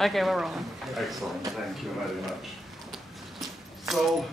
Okay, we're rolling. Excellent, thank you very much. So,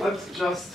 let's just,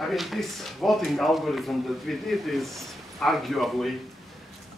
I mean, this voting algorithm that we did is arguably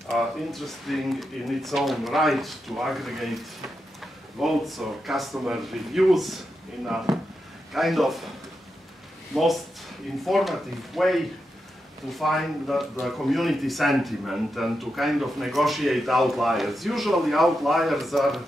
uh, interesting in its own right to aggregate votes or customer reviews in a kind of most informative way to find the, the community sentiment and to kind of negotiate outliers. Usually outliers are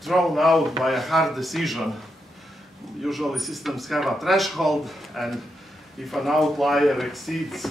thrown out by a hard decision. Usually systems have a threshold and if an outlier exceeds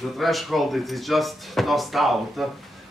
the threshold it is just tossed out.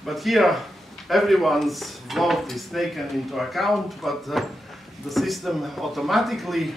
But here everyone's vote is taken into account but uh, the system automatically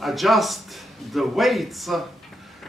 adjusts the weights uh,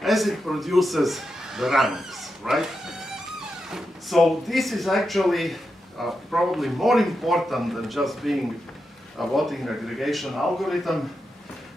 as it produces the ranks, right? So this is actually uh, probably more important than just being a voting aggregation algorithm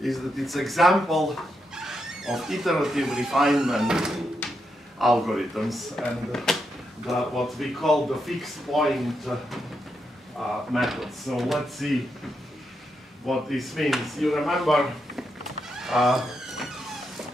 is that it's example of iterative refinement algorithms and the, what we call the fixed point uh, method. So let's see what this means. You remember uh,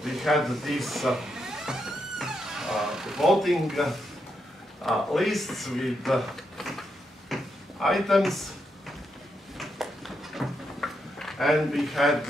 we had these uh, uh, voting uh, lists with items and we had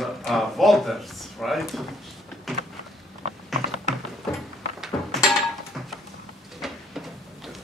voters, right?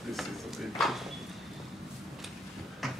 This is a bit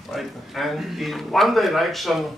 right, and in one direction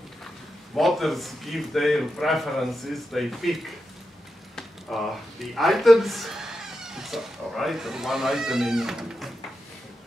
voters give their preferences, they pick uh, the items, all right, one item in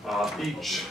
uh, each,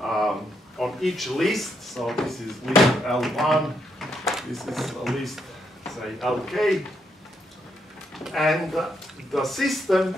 um, on each list, so this is list L1, this is a list, say, LK, and the system,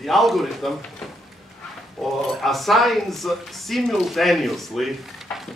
the algorithm, uh, assigns simultaneously,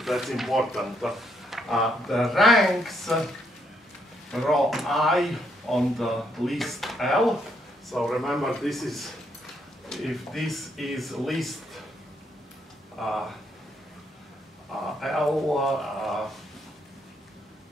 that's important, uh, the ranks rho i on the list L. So remember this is, if this is list uh, uh, L, uh,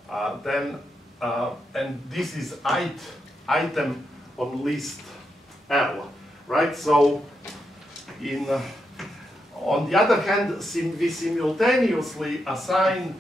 uh then, uh, and this is it, item on list L, right? So in, uh, on the other hand, sim we simultaneously assign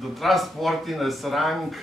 the trustworthiness rank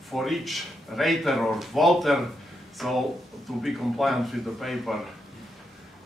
for each rater or voter, so to be compliant with the paper,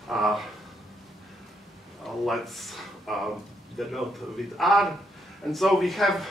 uh, uh, let's uh, denote with R. And so we have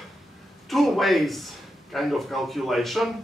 two ways kind of calculation.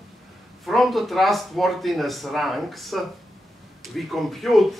From the trustworthiness ranks, we compute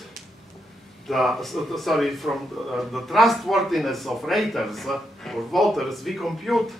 the, sorry, from the, uh, the trustworthiness of raters uh, or voters, we compute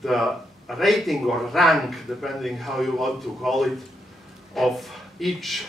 the rating or rank, depending how you want to call it, of each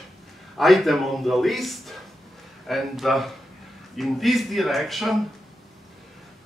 item on the list. And uh, in this direction,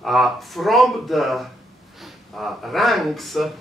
uh, from the uh, ranks, uh,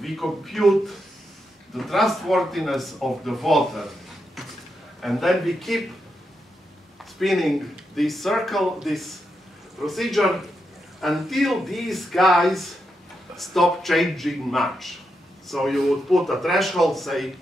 we compute the trustworthiness of the voter. And then we keep spinning this circle, this procedure, until these guys stop changing much. So you would put a threshold, say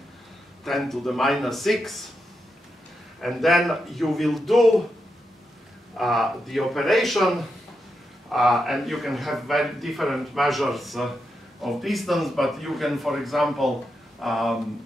10 to the minus 6, and then you will do uh, the operation, uh, and you can have very different measures uh, of distance, but you can, for example, um,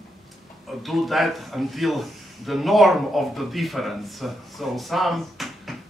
do that until the norm of the difference. So sum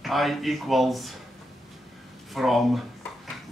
i equals from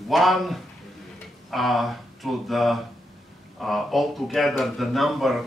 1 uh, to the uh, altogether the number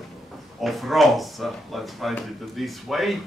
of rows, uh, let's write it this way,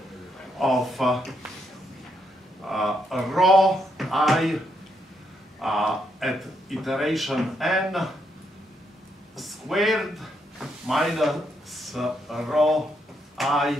of uh, a rho i at iteration n squared minus rho i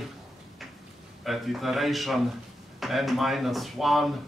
at iteration n minus 1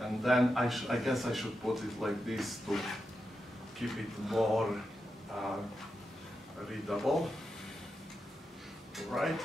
and then I, I guess I should put it like this to keep it more uh, readable, right?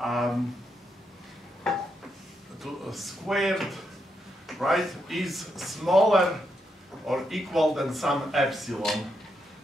Um, to, uh, squared, right, is smaller or equal than some epsilon.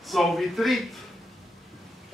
So we treat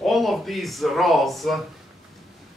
all of these rhos,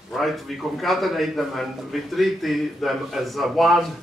right, we concatenate them and we treat them as a one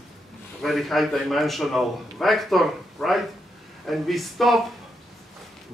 very high dimensional vector, right? And we stop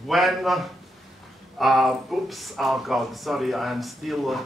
when, uh, oops, oh God, sorry, I am still uh,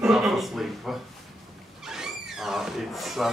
not asleep. Uh, it's uh,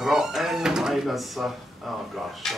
rho n minus, uh, oh gosh,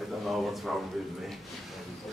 I don't know what's wrong with me.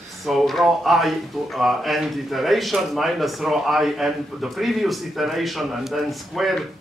So rho i to uh, n iteration minus rho i n the previous iteration and then squared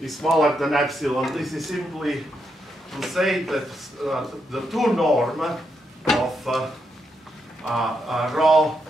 is smaller than epsilon. This is simply to say that uh, the two norm of uh, uh, uh rho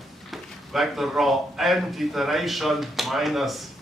vector rho n iteration minus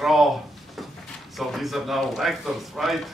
rho, so these are now vectors, right?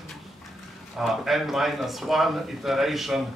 Uh, n minus 1 iteration,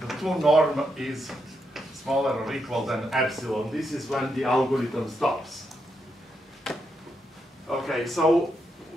the two norm is smaller or equal than epsilon. This is when the algorithm stops. Okay, so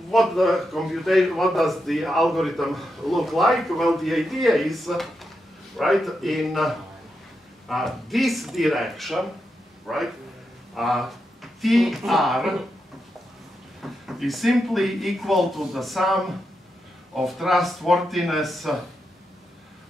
what the computation, what does the algorithm look like? Well, the idea is, uh, right, in uh, uh, this direction, right, uh, TR is simply equal to the sum of trustworthiness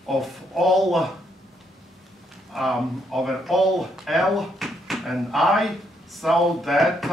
of all um, over all L and I so that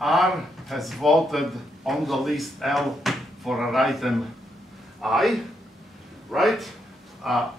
R has voted on the list L for an item I, right? Uh,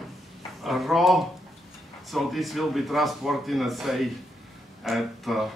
so this will be trustworthiness, say, at uh,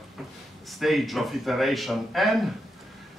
stage of iteration n.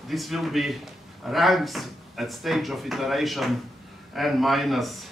This will be ranks at stage of iteration n minus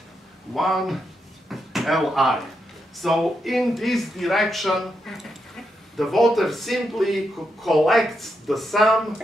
1 Li. So in this direction, the voter simply co collects the sum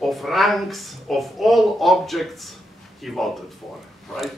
of ranks of all objects he voted for, right?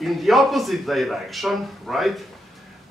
In the opposite direction, right,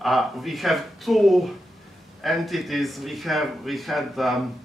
uh, we have two entities. We have we had um,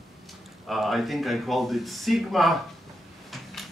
uh, I think I called it sigma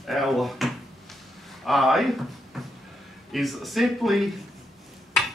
L I is simply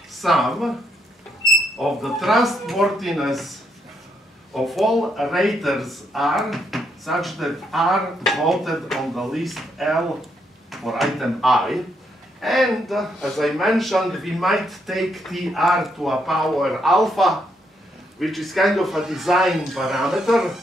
sum of the trustworthiness of all raters R such that R voted on the list L for item I. And uh, as I mentioned, we might take TR to a power alpha, which is kind of a design parameter.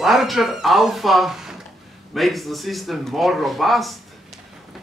Larger alpha makes the system more robust,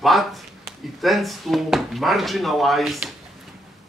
but it tends to marginalize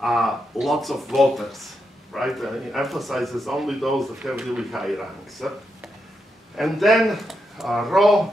uh, lots of voters, right? And it emphasizes only those that have really high ranks. And then uh, rho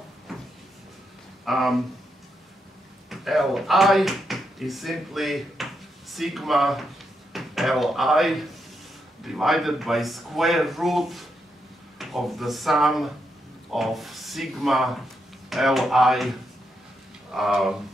um, Li is simply sigma Li divided by square root of the sum of sigma Li um,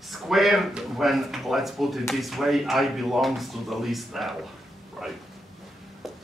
squared when, let's put it this way, I belongs to the list L, right?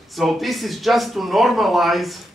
So this is just to normalize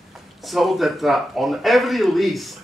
so that uh, on every list,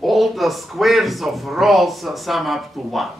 all the squares of rhos sum up to one.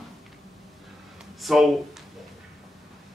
So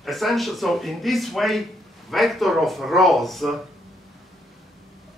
essentially, so in this way, vector of rhos,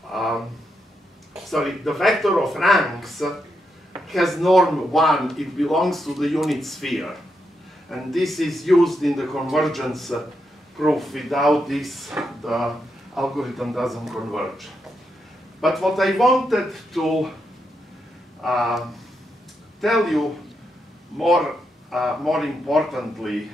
um, sorry, the vector of ranks has norm 1, it belongs to the unit sphere. And this is used in the convergence proof. Without this, the algorithm doesn't converge. But what I wanted to uh, tell you more, uh, more importantly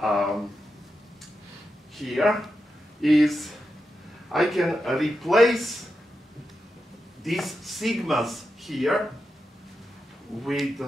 um, here is I can replace these sigmas here with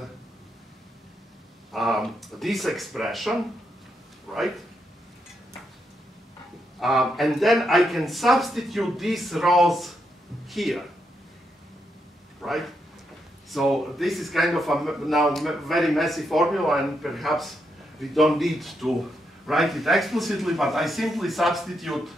um, this expression, right? Um, and then I can substitute these rhos here, right? So this is kind of a now very messy formula and perhaps we don't need to write it explicitly, but I simply substitute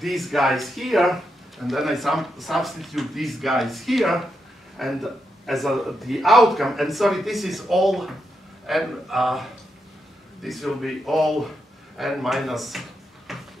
these guys here and then I substitute these guys here and as a, the outcome, and sorry, this is all and uh, this will be all n minus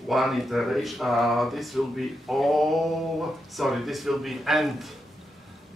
one iteration, uh, this will be all, sorry, this will be nth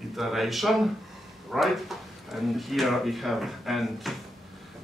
iteration, right? And here we have nth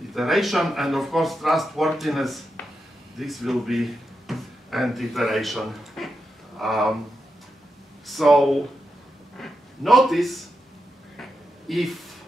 iteration, and of course trustworthiness, this will be nth iteration. Um, so notice if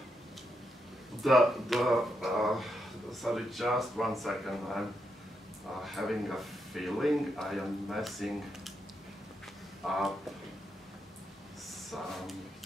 the, the uh, sorry, just one second, I'm uh, having a feeling I am messing up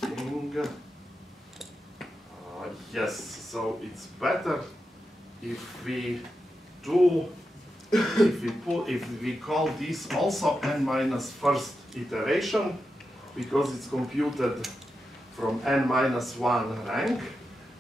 something. Uh, yes, so it's better if we do, if we put, if we call this also n minus first iteration, because it's computed from n minus 1 rank.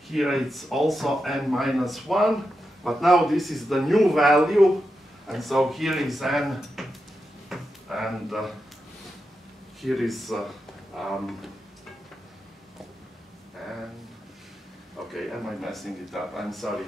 Here it's also n minus 1, but now this is the new value, and so here is n, and uh, here is uh, um, n. Okay, am I messing it up? I'm sorry.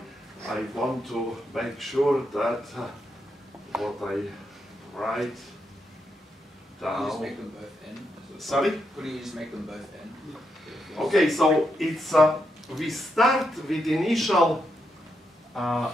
I want to make sure that uh, what I write Can you just down. make them both n? Sorry? Couldn't you just make them both n? Okay, so it's uh, we start with initial. Uh,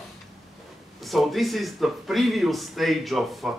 so this is the previous stage of uh,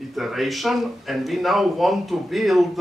iteration, and we now want to build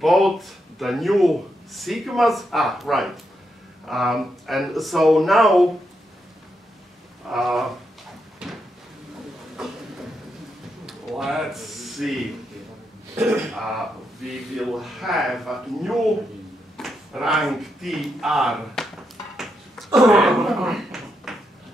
both the new sigmas. Ah, right. Um, and so now. Uh, let's see. Uh, we will have a new rank TR,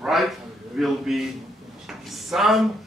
right, will be sum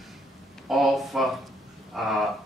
of uh, uh,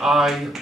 Li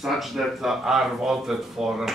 such that uh, R voted for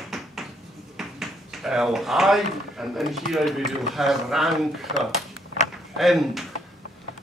Li, and then here we will have rank uh, n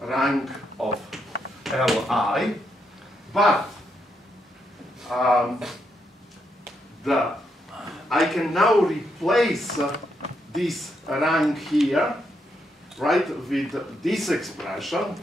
rank of Li, but um, the I can now replace uh, this rank here, right, with this expression.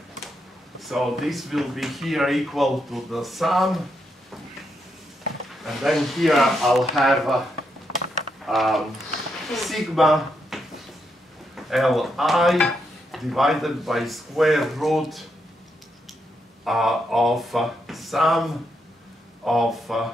So this will be here equal to the sum. And then here I'll have uh, um, sigma Li divided by square root uh, of uh, sum of uh,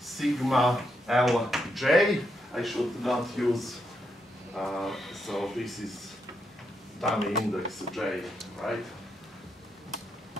sigma Lj. I should not use, uh, so this is dummy index j, right?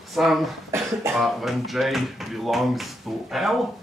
Sum uh, when j belongs to L,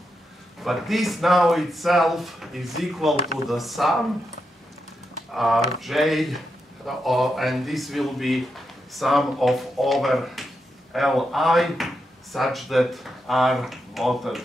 but this now itself is equal to the sum uh, j, uh, and this will be sum of over Li such that R voted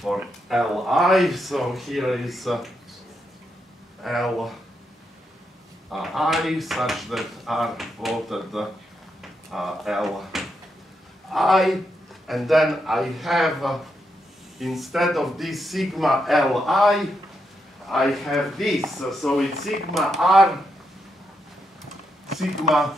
for Li. So here is uh, L uh, such that R voted uh, uh, L I, and then I have uh, instead of this sigma Li, I have this. So it's sigma R sigma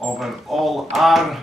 over all R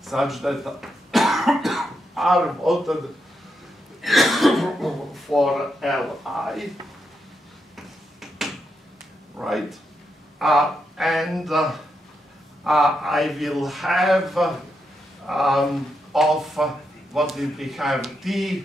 such that R voted for Li, right? Uh, and uh, uh, I will have um, of uh, what did we have T,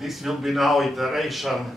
this will be now iteration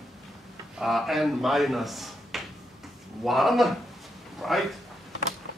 uh, n minus 1, right?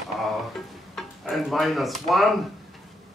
Uh, n minus 1,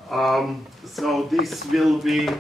um, so this will be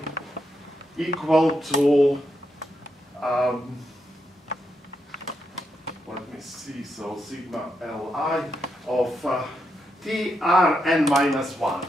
equal to, um, let me see, so sigma Li of uh, Tr n minus 1.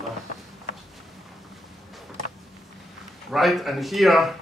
Right, and here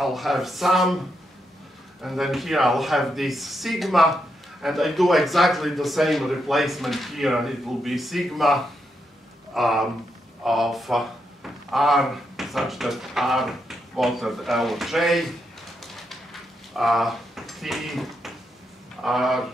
I'll have sum, and then here I'll have this sigma, and I do exactly the same replacement here, and it will be sigma um, of uh, R such that R voted Lj, uh, T R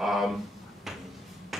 um,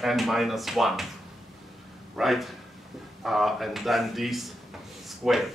n minus 1, right? Uh, and then this squared.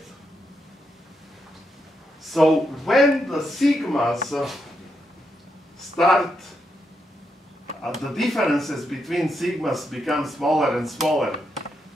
So when the sigmas start, uh, the differences between sigmas become smaller and smaller.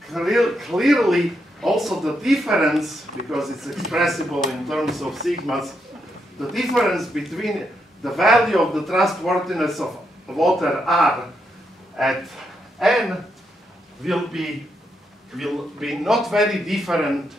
Clear, clearly, also the difference, because it's expressible in terms of sigmas, the difference between the value of the trustworthiness of water R at n will be, will be not very different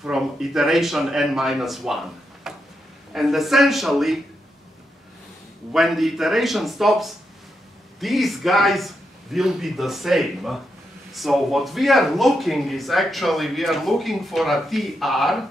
from iteration n minus 1. And essentially, when the iteration stops, these guys will be the same. So what we are looking is actually, we are looking for a TR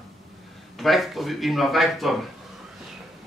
vector, in a vector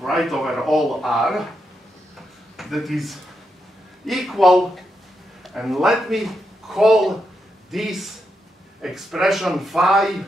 right over all R that is equal, and let me call this expression phi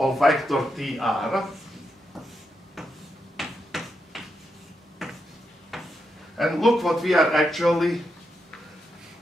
of vector TR. And look what we are actually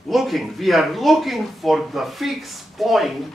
looking. We are looking for the fixed point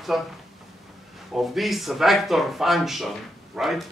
of this vector function, right?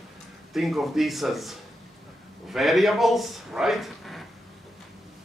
Think of these as variables, right?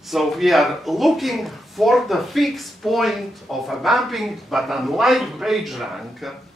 So we are looking for the fixed point of a mapping, but unlike PageRank,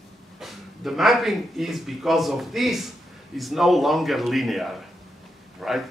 the mapping is because of this is no longer linear, right?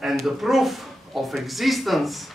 And the proof of existence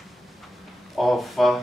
of uh,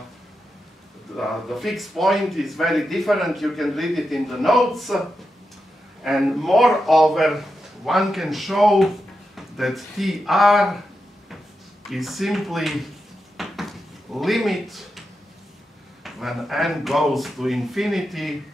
the, the, fixed point is very different. You can read it in the notes. And moreover, one can show that TR is simply limit when n goes to infinity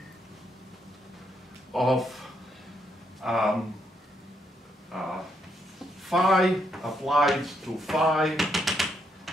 of um, uh, phi applied to phi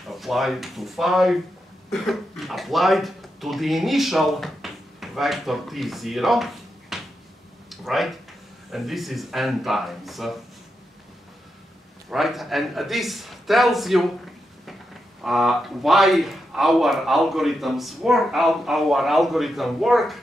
applied to phi applied to the initial vector t0 right? And this is n times uh, right? And uh, this tells you uh, why our algorithms work our, our algorithm work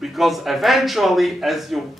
because eventually as you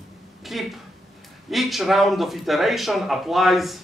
keep each round of iteration applies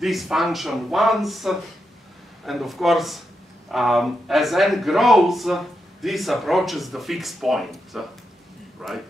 this function once and of course um, as n grows this approaches the fixed point right?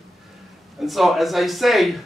And so as I say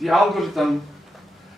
the algorithm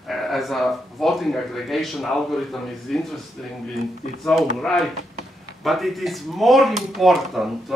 uh, as a voting aggregation algorithm is interesting in its own right but it is more important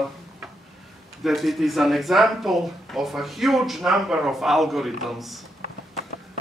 that it is an example of a huge number of algorithms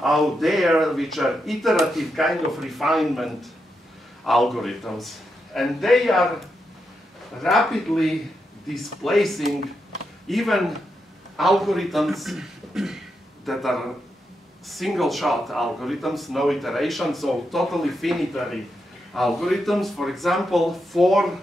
out there which are iterative kind of refinement algorithms. And they are rapidly displacing even algorithms that are single shot algorithms, no iteration, so totally finitary algorithms. For example, for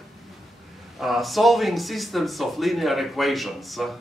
uh, solving systems of linear equations. Uh,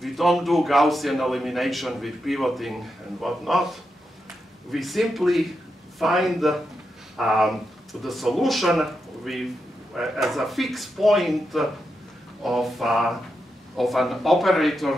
we don't do Gaussian elimination with pivoting and whatnot. We simply find um, the solution uh, as a fixed point of, uh, of an operator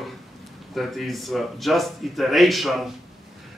that is uh, just iteration.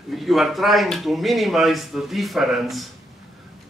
You are trying to minimize the difference,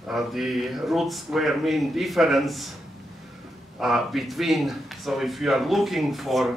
uh, the root square mean difference uh, between, so if you are looking for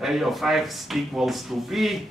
a of x equals to b,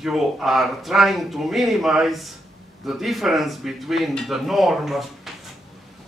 you are trying to minimize the difference between the norm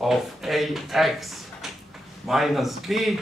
of ax minus b,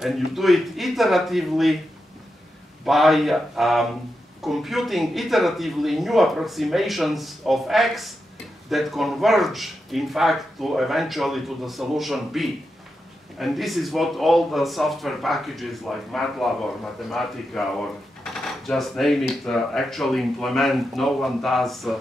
and you do it iteratively by um, computing iteratively new approximations of x that converge, in fact, to eventually to the solution b. And this is what all the software packages like MATLAB or Mathematica or just name it uh, actually implement. No one does uh,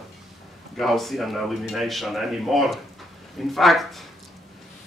Gaussian elimination anymore. In fact,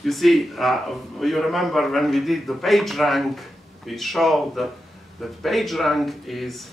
you see, uh, you remember when we did the PageRank, we showed that, PageRank is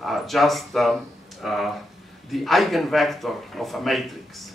uh, just um, uh, the eigenvector of a matrix.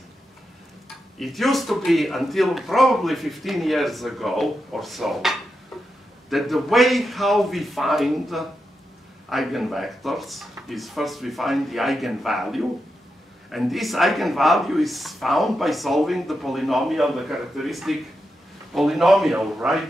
It used to be until probably 15 years ago or so that the way how we find eigenvectors is first we find the eigenvalue and this eigenvalue is found by solving the polynomial, the characteristic polynomial, right?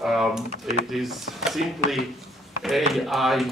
Um, it is simply ai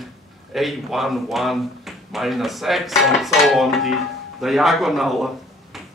a11 minus x and so on the diagonal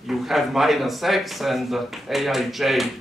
you have minus x and aij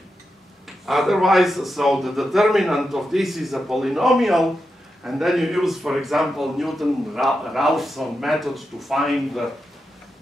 otherwise so the determinant of this is a polynomial and then you use for example Newton-Raphson method to find uh,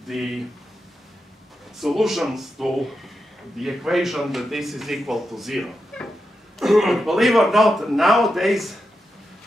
the solutions to the equation that this is equal to zero. Believe or not, nowadays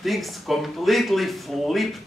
things completely flipped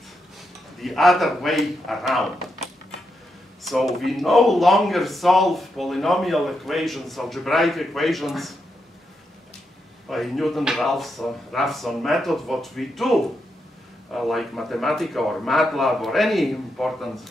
the other way around. So we no longer solve polynomial equations, algebraic equations by Newton-Raphson method. What we do, uh, like Mathematica or MATLAB or any important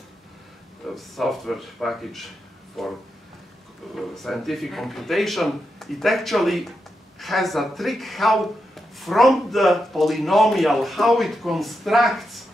uh, software package for uh, scientific computation, it actually has a trick how from the polynomial, how it constructs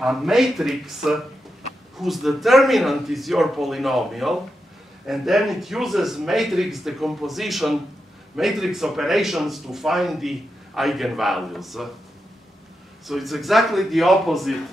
a matrix uh, whose determinant is your polynomial, and then it uses matrix decomposition, matrix operations to find the eigenvalues. So it's exactly the opposite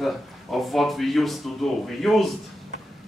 of what we used to do. We used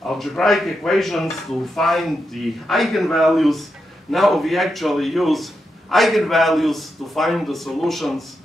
algebraic equations to find the eigenvalues. Now we actually use eigenvalues to find the solutions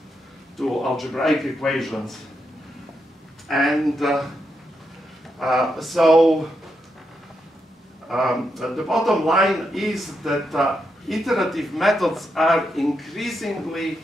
to algebraic equations. And uh, uh, so um, the bottom line is that uh, iterative methods are increasingly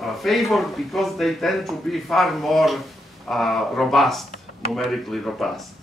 uh, favored because they tend to be far more uh, robust, numerically robust.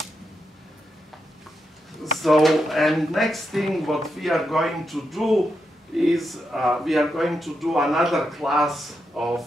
So, and next thing what we are going to do is uh, we are going to do another class of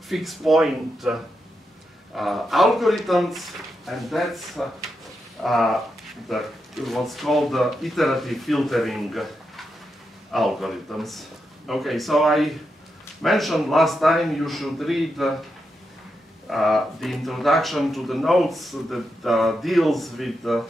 fixed point algorithms, and that's uh, the, what's called the iterative filtering algorithms. Okay, so I mentioned last time you should read uh, the introduction to the notes that uh, deals with uh,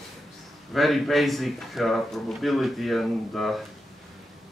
very basic uh, probability and uh,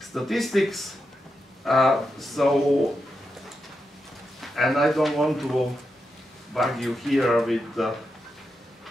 statistics. so, and I don't want to bug you here with,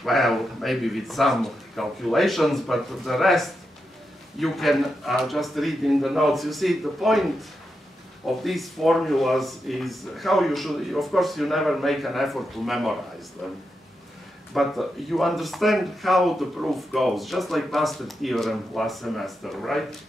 well, maybe with some calculations, but the rest you can just read in the notes. You see, the point of these formulas is how you should, of course you never make an effort to memorize them, but uh, you understand how the proof goes, just like Master theorem last semester, right?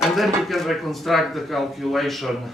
And then you can reconstruct the calculation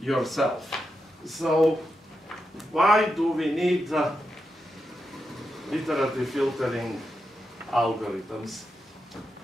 yourself. So why do we need uh, iterative filtering algorithms?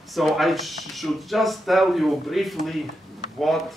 So I sh should just tell you briefly what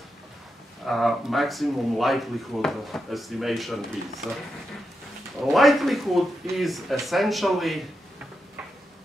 uh, maximum likelihood estimation is. Uh, likelihood is essentially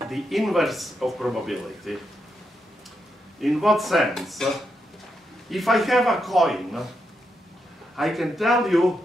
the inverse of probability. In what sense? If I have a coin, I can tell you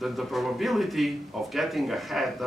that the probability of getting a head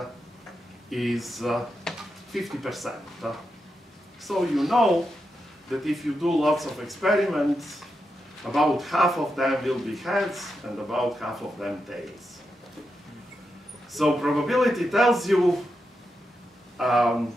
is 50%. Uh, so you know that if you do lots of experiments, about half of them will be heads and about half of them tails. So probability tells you um,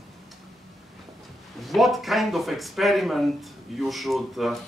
what kind of experiment you should, uh,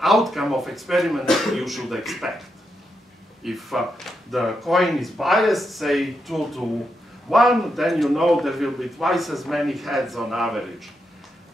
outcome of experiment you should expect. If uh, the coin is biased, say 2 to 1, then you know there will be twice as many heads on average.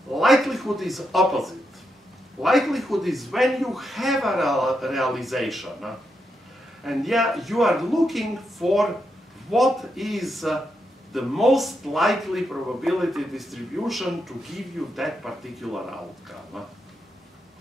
Likelihood is opposite. Likelihood is when you have a realization, uh, and yeah, you are looking for what is uh, the most likely probability distribution to give you that particular outcome, uh,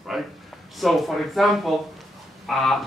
right? So, for example, uh,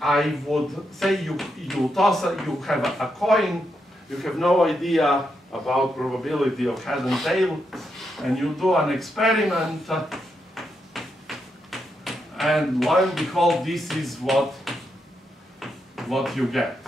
I would say you, you toss, you have a, coin, you have no idea about probability of head and tail, and you do an experiment, and lo and behold, this is what, what you get.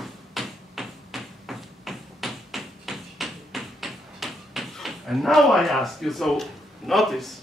And now I ask you, so notice,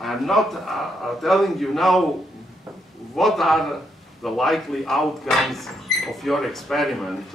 I'm not uh, uh, telling you now what are the likely outcomes of your experiment,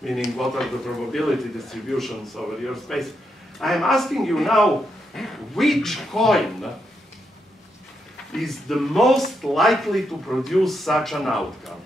meaning what are the probability distributions over your space. I am asking you now which coin is the most likely to produce such an outcome.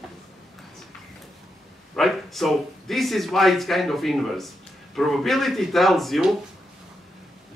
Right? So this is why it's kind of inverse. Probability tells you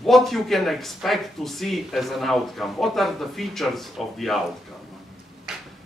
what you can expect to see as an outcome. What are the features of the outcome?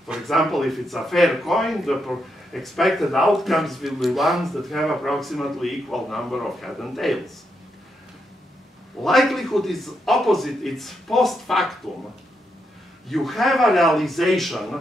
For example, if it's a fair coin, the expected outcomes will be ones that have approximately equal number of head and tails. Likelihood is opposite, it's post factum. You have a realization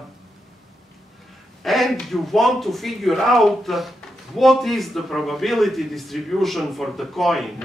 and you want to figure out what is the probability distribution for the coin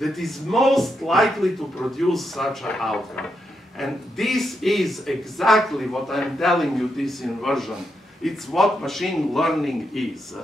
that is most likely to produce such an outcome. And this is exactly what I'm telling you, this inversion. It's what machine learning is.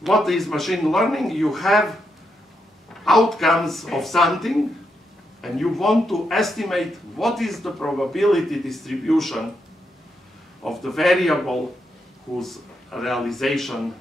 What is machine learning? You have outcomes of something, and you want to estimate what is the probability distribution of the variable whose realization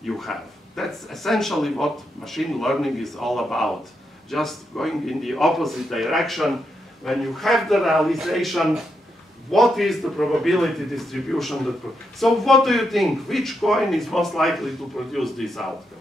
you have. That's essentially what machine learning is all about. Just going in the opposite direction. When you have the realization, what is the probability distribution that... so what do you think? Which coin is most likely to produce this outcome?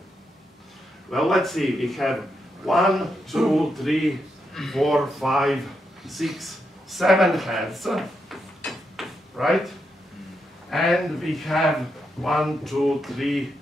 Well, let's see. We have one, two, three, four, five, six, seven heads, right? And we have one, two, three,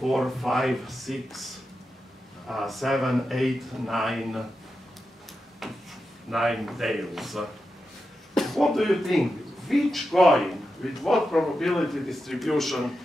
four, five, six, uh, seven, eight, nine, nine tails. What do you think? Which coin, with what probability distribution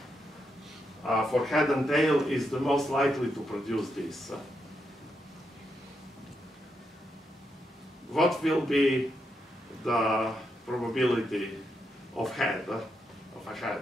uh, for head and tail is the most likely to produce this? What will be the probability of head, of a head?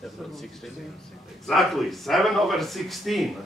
7 over 16. Exactly, 7 over 16.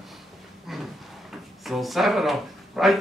So 7 of, right?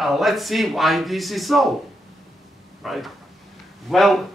Uh, let's see why this is so, right? Well,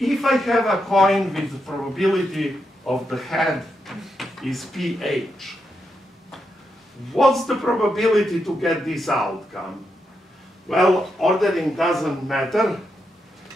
if I have a coin with the probability of the head is pH, what's the probability to get this outcome? Well, ordering doesn't matter.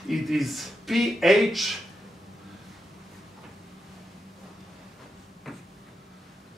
It is pH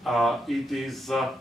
uh, it is uh,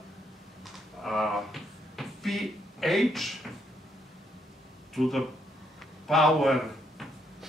uh, pH to the power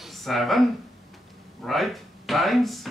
7, right, times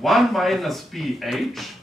1 minus pH,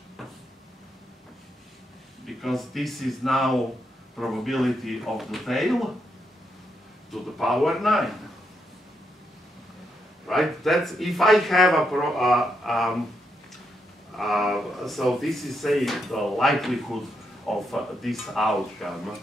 because this is now probability of the tail, to the power 9. Right, that's if I have a pro, uh, um, uh, so this is say the likelihood of uh, this outcome.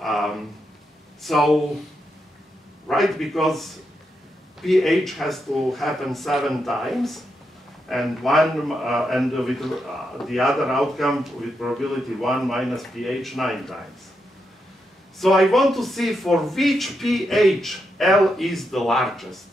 Um, so, right, because pH has to happen seven times, and one uh, and with uh, the other outcome with probability one minus pH nine times. So I want to see for which pH L is the largest.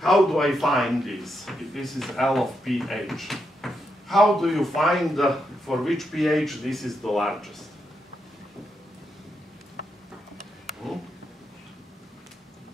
How do I find this? If this is L of pH. How do you find uh, for which pH this is the largest? Hmm?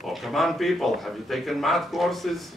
Oh, come on people, have you taken math courses?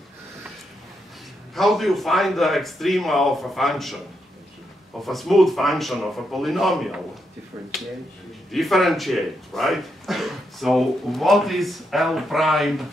How do you find the extrema of a function? Of a smooth function, of a polynomial? Differentiate. Differentiate, right? so what is L prime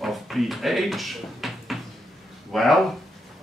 of pH? Well,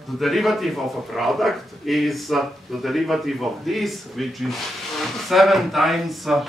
the derivative of a product is uh, the derivative of this, which is 7 times uh,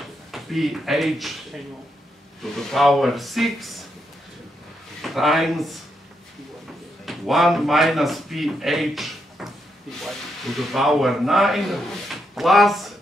pH to the power 6 times 1 minus pH to the power 9 plus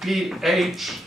pH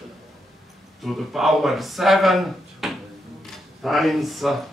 to the power 7 times uh,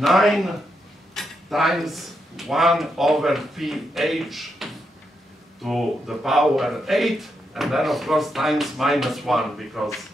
9 times 1 over pH to the power 8 and then of course times minus 1 because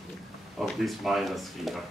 of this minus here.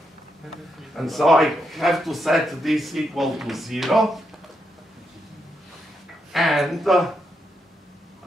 And so I have to set this equal to 0 and uh,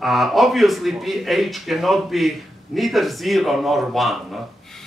uh, obviously pH cannot be neither 0 nor 1, uh,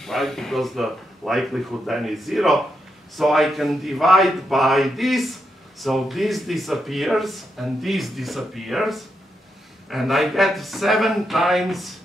right? Because the likelihood then is 0. So I can divide by this. So this disappears and this disappears. And I get 7 times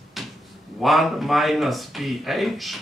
1 minus pH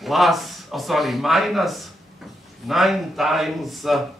plus, oh sorry, minus 9 times uh,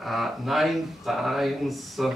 uh, 9 times, uh,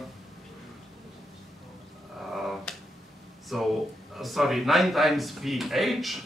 so, uh, sorry, 9 times pH,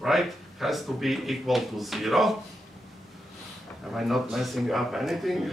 right, has to be equal to 0. Am I not messing up anything?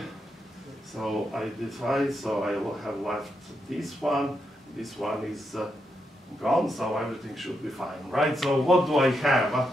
So I decide, so I will have left this one, this one is uh, gone, so everything should be fine, right? So what do I have?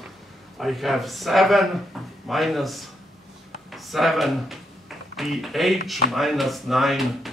I have 7 minus 7 pH minus 9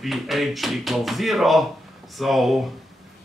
pH equals 0. So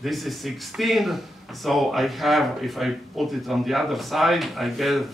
this is 16. So I have, if I put it on the other side, I get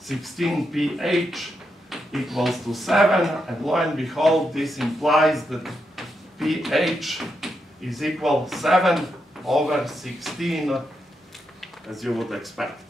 16 pH equals to 7. And lo and behold, this implies that pH is equal 7 over 16, as you would expect.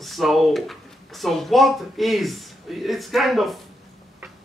So so what is, it's kind of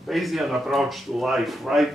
Bayesian approach to life, right?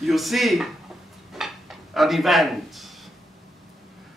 You see an event,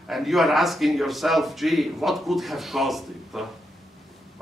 and you are asking yourself, gee, what could have caused it,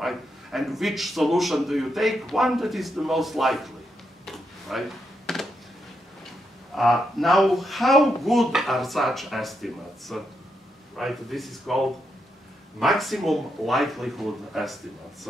right? And which solution do you take? One that is the most likely, right? Uh, now, how good are such estimates, uh, right? This is called maximum likelihood estimates.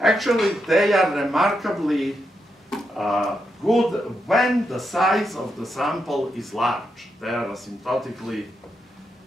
Actually, they are remarkably uh, good when the size of the sample is large. They are asymptotically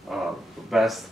uh, best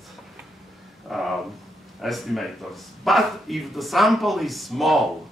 um, estimators. But if the sample is small,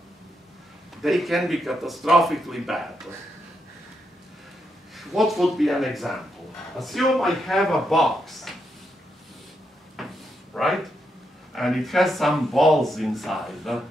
they can be catastrophically bad. What would be an example? Assume I have a box, right? and it has some balls inside, uh,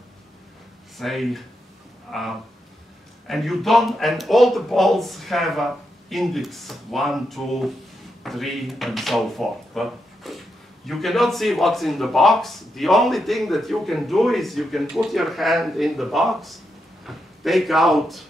say, uh, and you don't, and all the balls have an index, one, two, three, and so forth. Uh, you cannot see what's in the box. The only thing that you can do is you can put your hand in the box, take out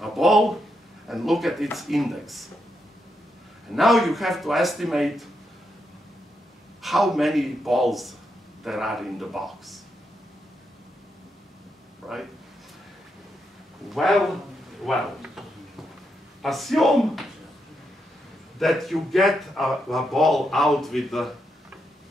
a ball, and look at its index. And now you have to estimate how many balls there are in the box. Right? Well, well, assume that you get a, a ball out with the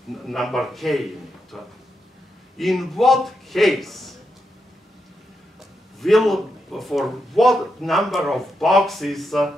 number k in it. In what case will, for what number of boxes uh,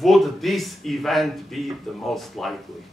would this event be the most likely?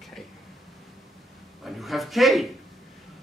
K. and you have k.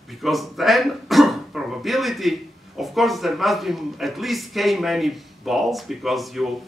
Because then probability, of course there must be at least k many balls because you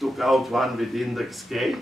took out one with index k.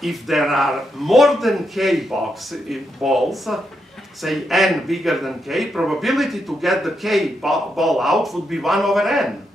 If there are more than k box, eh, balls, say n bigger than k, probability to get the k ball out would be 1 over n.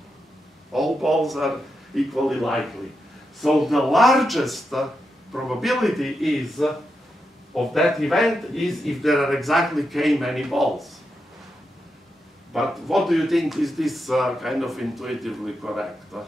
All balls are equally likely. So the largest uh, probability is uh, of that event is if there are exactly k many balls. But what do you think, is this uh, kind of intuitively correct? Uh,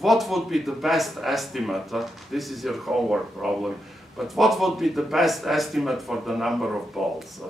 what would be the best estimate? Uh, this is your homework problem. But what would be the best estimate for the number of balls?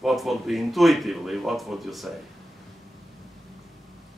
What would be intuitively, what would you say?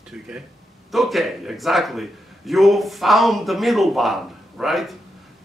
2k? 2k, exactly. You found the middle band, right?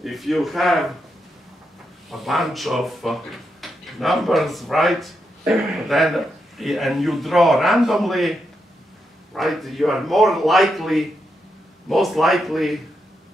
if you have a bunch of uh, numbers, right? then, and you draw randomly, right? You are more likely, most likely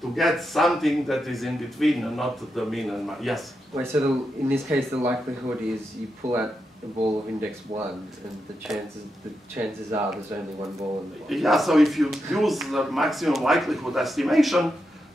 to get something that is in between and not the mean and ma- yes. Wait, so the, in this case, the likelihood is you pull out a ball of index one, and the chances the chances are there's only one ball in the box. Yeah, so if you use the maximum likelihood estimation,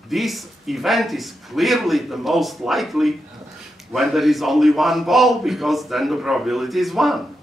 this event is clearly the most likely when there is only one ball, because then the probability is one.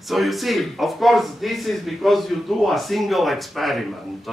So you see, of course, this is because you do a single experiment.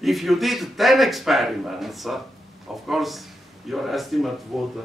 If you did 10 experiments, of course, your estimate would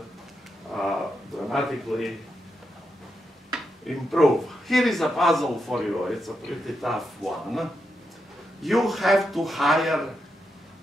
uh, dramatically improve. Here is a puzzle for you. It's a pretty tough one. You have to hire,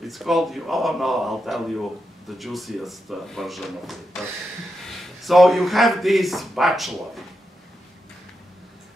it's called, you, oh no, I'll tell you the juiciest uh, version of it. Uh, So you have this bachelor,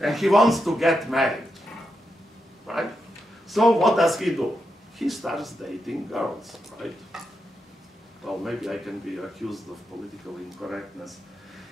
and he wants to get married, right? So what does he do? He starts dating girls, right? Well, maybe I can be accused of political incorrectness.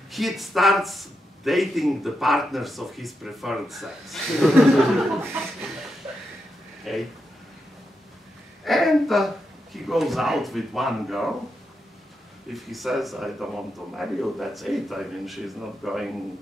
He starts dating the partners of his preferred sex. okay? And uh, he goes out with one girl. If he says, I don't want to marry you, that's it. I mean, she's not going,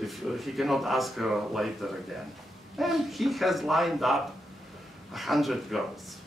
if uh, he cannot ask her later again. And he has lined up a hundred girls.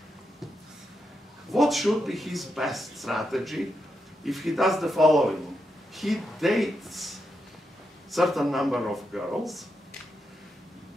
What should be his best strategy if he does the following? He dates certain number of girls,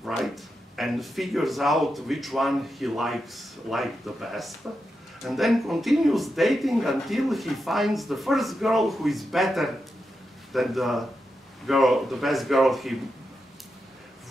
right? and figures out which one he likes like the best, and then continues dating until he finds the first girl who is better than the girl, the best girl he.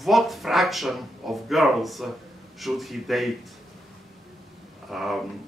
What fraction of girls should he date um,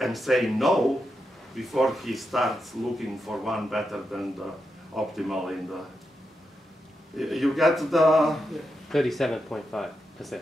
and say no before he starts looking for one better than the optimal in the. You get the. Yeah. 37.5%.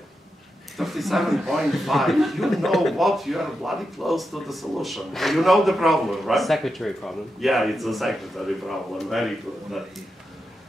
37.5. you know what? You are bloody close to the solution. You know the problem, right? Secretary problem. Yeah, it's a secretary problem. Very good.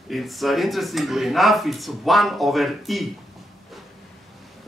It's uh, interestingly enough, it's 1 over E.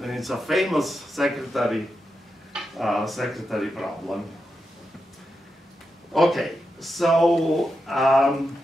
And it's a famous secretary, uh, secretary problem. Okay, so, um,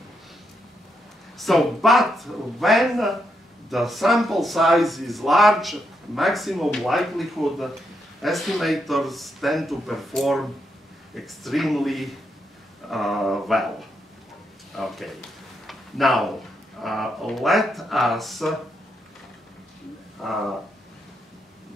so but when the sample size is large, maximum likelihood estimators tend to perform extremely uh, well. Okay. Now, uh, let us uh,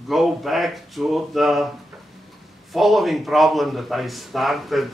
go back to the following problem that I started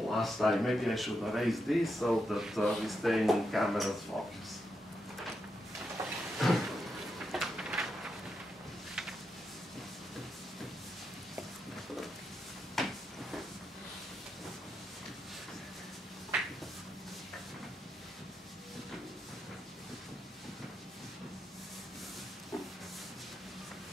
last time. Maybe I should erase this so that uh, we stay in camera's focus.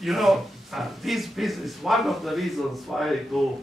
You know, uh, this business, one of the reasons why I do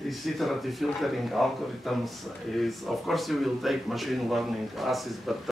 these iterative filtering algorithms is, of course, you will take machine learning classes, but